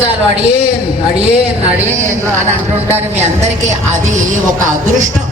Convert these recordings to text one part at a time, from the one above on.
చాలు అడియేన్ అడియేన్ అడియేన్ అని అంటుంటారు మీ అందరికీ. అది ఒక అదృష్టం.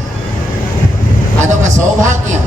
అదొక సౌభాగ్యం.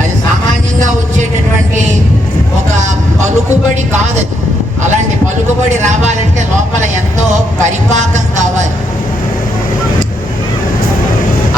అది సామాన్యంగా వచ్చేటటువంటి ఒక పలుకుబడి కాదది అలాంటి పలుకుబడి రావాలంటే లోపల ఎంతో పరిపాకం కావాలి.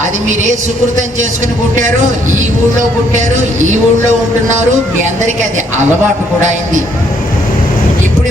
అది మీరే సుకృతం చేసుకుని పుట్టారు ఈ ఊళ్ళో పుట్టారు ఈ ఊళ్ళో ఉంటున్నారు. మీ అందరికీ అది అలవాటు కూడా అయింది.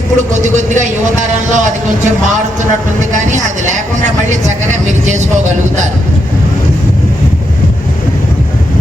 ఇప్పుడు కొద్ది కొద్దిగా యువతరంలో అది కొంచెం మారుతున్నట్టుంది కానీ అది లేకుండా మళ్ళీ చక్కగా మీరు చేసుకోగలుగుతారు.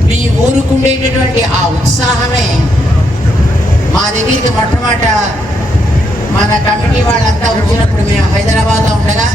మీ ఊరుకుండేటటువంటి ఆ ఉత్సాహమే మా దగ్గరికి మొట్టమొదట మన కమిటీ వాళ్ళంతా వచ్చినప్పుడు మేము హైదరాబాద్లో ఉండగా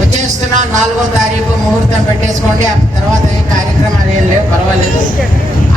వచ్చేస్తున్నాం నాలుగో తారీఖు ముహూర్తం పెట్టేసుకోండి ఆ తర్వాత ఏ కార్యక్రమాలు ఏం లేవు పర్వాలేదు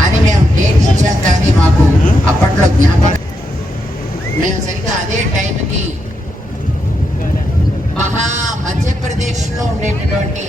అని మేము డేట్ ఇచ్చాం కానీ మాకు అప్పట్లో జ్ఞాపకం మేము సరిగ్గా అదే టైంకి మహా మధ్యప్రదేశ్లో ఉండేటటువంటి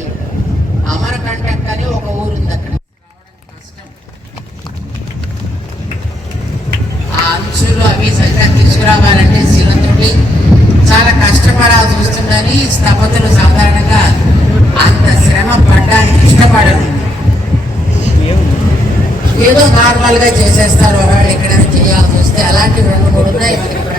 అమరకంటక్ అని ఒక ఊరు ఉంది అక్కడ కష్టం. ఆ అంచులు అవి సరిగ్గా తీసుకురావాలంటే శిలతోటి చాలా కష్టపడాల్సి వస్తుందని స్థపతులు సాధారణంగా అంత శ్రమ పడ్డానికి ఇష్టపడరు. ఏదో నార్మల్గా చేసేస్తారు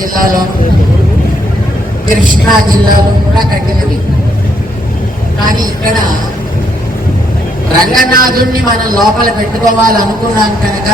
జిల్లాలో కృష్ణా జిల్లాలో కూడా కట్టినవి కానీ ఇక్కడ రంగనాథుణ్ణి మనం లోపల పెట్టుకోవాలనుకున్నాం కనుక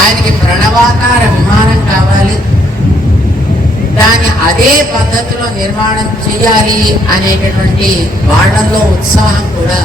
ఆయనకి ప్రణవాకార విమానం కావాలి. దాన్ని అదే పద్ధతిలో నిర్మాణం చేయాలి అనేటటువంటి వాళ్ళల్లో ఉత్సాహం కూడా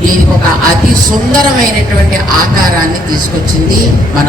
దీనికి ఒక అతి సుందరమైనటువంటి ఆకారాన్ని తీసుకొచ్చింది మన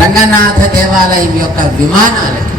రంగనాథ దేవాలయం యొక్క విమానాలకి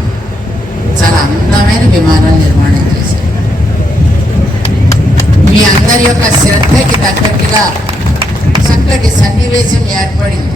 చాలా అందమైన విమానం నిర్మాణం చేశారు. మీ అందరి యొక్క శ్రద్ధకి తగ్గట్టుగా చక్కటి సన్నివేశం ఏర్పడింది.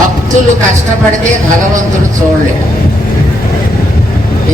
భక్తులు కష్టపడితే భగవంతుడు చూడలేడు.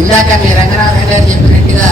ఇందాక మీ రంగనాథ గారు చెప్పినట్టుగా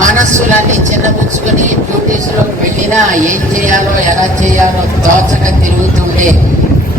మనస్సులన్నీ చిన్నపుచ్చుకొని డ్యూటీస్లోకి వెళ్ళినా ఏం చేయాలో ఎలా చేయాలో తోచక తిరుగుతుండే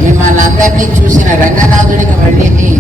మిమ్మల్ని అందరినీ చూసిన రంగనాథుడికి వెళ్ళింది.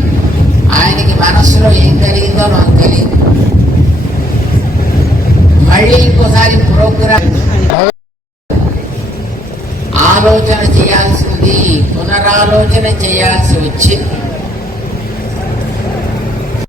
ఆయనకి మనస్సులో ఏం కలిగిందో నాకు తెలియదు. మళ్ళీ ఇంకోసారి ప్రోగ్రామ్ ఆలోచన చేయాల్సింది పునరాలోచన చేయాల్సి వచ్చింది.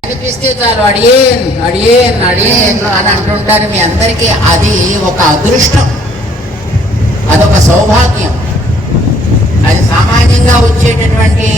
అనిపిస్తే చాలు అడియేన్ అడియేన్ అడియేన్ అని అంటుంటారు మీ అందరికీ. అది ఒక అదృష్టం. అదొక సౌభాగ్యం. అది సామాన్యంగా వచ్చేటటువంటి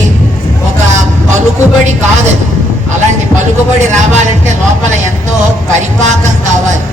ఒక పలుకుబడి కాదది అలాంటి పలుకుబడి రావాలంటే లోపల ఎంతో పరిపాకం కావాలి.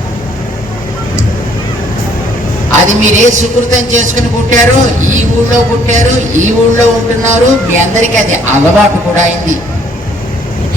అది మీరే సుకృతం చేసుకుని పుట్టారు ఈ ఊళ్ళో పుట్టారు ఈ ఊళ్ళో ఉంటున్నారు మీ అందరికీ అది అలవాటు కూడా అయింది.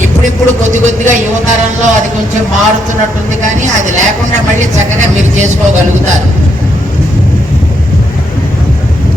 ఇప్పుడిప్పుడు కొద్ది కొద్దిగా యువతరంలో అది కొంచెం మారుతున్నట్టుంది కానీ అది లేకుండా మళ్ళీ చక్కగా మీరు చేసుకోగలుగుతారు.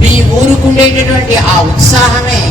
మీ ఊరుకుండేటటువంటి ఆ ఉత్సాహమే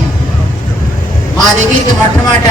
మా దగ్గరికి మొట్టమొదట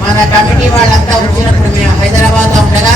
మన కమిటీ వాళ్ళంతా వచ్చినప్పుడు మేము హైదరాబాద్లో ఉండగా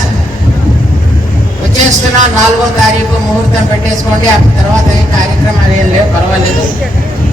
వచ్చేస్తున్నాం నాలుగో తారీఖు ముహూర్తం పెట్టేసుకోండి ఆ తర్వాత ఏ కార్యక్రమాలు ఏం లేవు పర్వాలేదు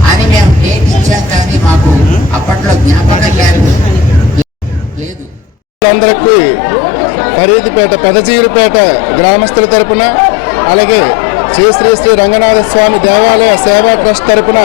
అని మేము డేట్ ఇచ్చాం కానీ మాకు అప్పట్లో జ్ఞాపకం లేదు. లేదు. అందరికీ ఫరీదుపేట పెదజీరుపేట గ్రామస్తుల తరపున అలాగే శ్రీ శ్రీ శ్రీ రంగనాథ స్వామి దేవాలయ సేవా ట్రస్ట్ తరపున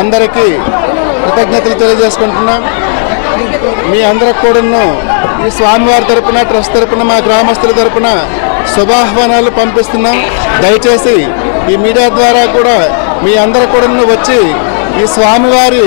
అందరికీ కృతజ్ఞతలు తెలియజేసుకుంటున్నాం. మీ అందరికి కూడాను ఈ స్వామివారి తరపున ట్రస్ట్ తరపున మా గ్రామస్తుల తరపున శుభాహ్వానాలు పంపిస్తున్నాం. దయచేసి ఈ మీడియా ద్వారా కూడా మీ అందరు కూడాను వచ్చి ఈ స్వామివారి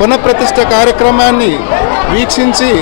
పునఃప్రతిష్ఠ కార్యక్రమాన్ని వీక్షించి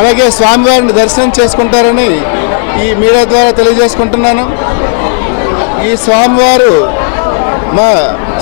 అలాగే స్వామివారిని దర్శనం చేసుకుంటారని ఈ మీడియా ద్వారా తెలియజేసుకుంటున్నాను. ఈ స్వామివారు మా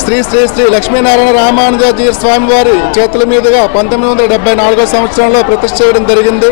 శ్రీ శ్రీ శ్రీ లక్ష్మీనారాయణ రామానుజాజీ స్వామివారి చేతుల మీదుగా పంతొమ్మిది వందల డెబ్బై నాలుగో సంవత్సరంలో ప్రతిష్ఠ చేయడం జరిగింది.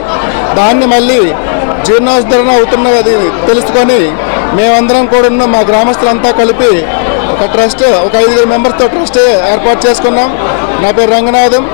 దాన్ని మళ్ళీ జీర్ణోద్ధరణ అవుతున్నది తెలుసుకొని మేమందరం కూడా మా గ్రామస్తులంతా కలిపి ఒక ట్రస్ట్ ఒక ఐదుగురు మెంబర్స్తో ట్రస్ట్ ఏర్పాటు చేసుకున్నాం. నా పేరు రంగనాథం.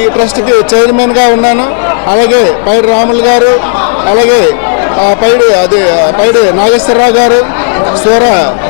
ఈ ట్రస్ట్కి చైర్మన్గా ఉన్నాను. అలాగే పైడి రాములు గారు అలాగే పైడి అది పైడి నాగేశ్వరరావు గారు సూర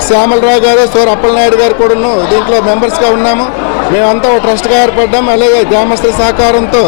శ్యామలరావు గారు సూర అప్పలనాయుడు గారు కూడాను దీంట్లో మెంబర్స్గా ఉన్నాము. మేమంతా ఒక ట్రస్ట్గా ఏర్పడ్డాం. అలాగే గ్రామస్తుల సహకారంతో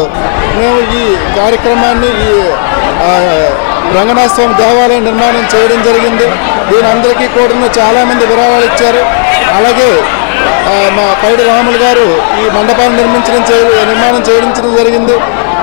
మేము ఈ కార్యక్రమాన్ని ఈ రంగనాథ స్వామి దేవాలయం నిర్మాణం చేయడం జరిగింది. దీని అందరికీ కూడా చాలామంది విరాళాలు ఇచ్చారు. అలాగే మా పైడి రాములు గారు ఈ మండపాన్ని నిర్మించడం చే నిర్మాణం చేయించడం జరిగింది.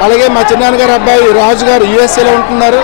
అలాగే మా చిన్నాన్నగారు అబ్బాయి రాజు గారు యుఎస్ఏలో ఉంటున్నారు.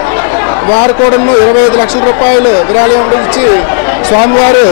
వారు కూడా ఇరవై ఐదు లక్షల రూపాయలు విరాళం ఇవ్వడం ఇచ్చి స్వామివారు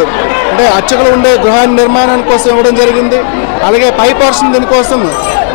అంటే అర్చకులు ఉండే గృహాన్ని నిర్మాణానికి కోసం ఇవ్వడం జరిగింది. అలాగే పై పర్సన్ దీనికోసం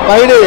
పైడి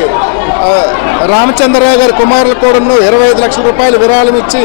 రామచంద్రరావు గారి కుమారులు కూడా ఇరవై ఐదు లక్షల రూపాయలు విరాళం ఇచ్చి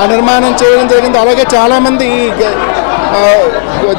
ఆ నిర్మాణం చేయడం జరిగింది. అలాగే చాలామంది ఈ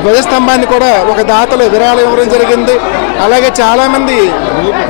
ధ్వజస్తంభాన్ని కూడా ఒక దాతలు విరాళం ఇవ్వడం జరిగింది. అలాగే చాలామంది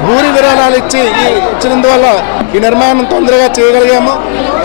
భూరి విరాళాలు ఇచ్చి ఈ ఇచ్చినందువల్ల ఈ నిర్మాణం తొందరగా చేయగలిగాము.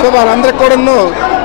సో వాళ్ళందరికీ కూడాను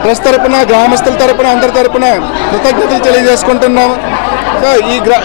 ప్రెస్ తరపున గ్రామస్తుల తరపున అందరి తరపున కృతజ్ఞతలు తెలియజేసుకుంటున్నాము. సో ఈ గ్రా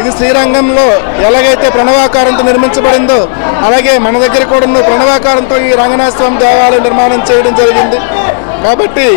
ఇది శ్రీరంగంలో ఎలాగైతే ప్రణవాకారంతో నిర్మించబడిందో అలాగే మన దగ్గర కూడా ప్రణవాకారంతో ఈ రంగనాథ స్వామి దేవాలయం నిర్మాణం చేయడం జరిగింది. కాబట్టి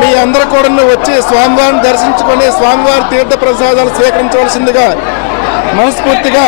మీ అందరూ కూడా వచ్చి స్వామివారిని దర్శించుకొని స్వామివారి తీర్థ ప్రసాదాలు స్వీకరించవలసిందిగా మనస్ఫూర్తిగా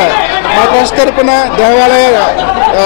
మా ట్రస్ట్ తరపున దేవాలయ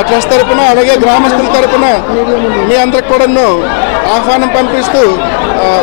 ట్రస్ట్ తరపున అలాగే గ్రామస్తుల తరపున మీ అందరికి కూడాను ఆహ్వానం పంపిస్తూ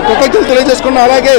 కృతజ్ఞతలు తెలియజేసుకున్నాం అలాగే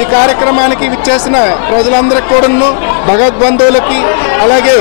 ఈ కార్యక్రమానికి విచ్చేసిన ప్రజలందరికి కూడాను భగవద్బంధువులకి అలాగే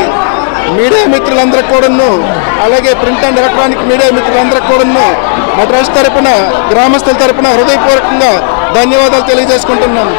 మీడియా మిత్రులందరికి కూడాను అలాగే ప్రింట్ అండ్ ఎలక్ట్రానిక్ మీడియా మిత్రులందరికి కూడాను మా ట్రస్ట్ తరపున గ్రామస్తుల తరపున హృదయపూర్వకంగా ధన్యవాదాలు తెలియజేసుకుంటున్నాను.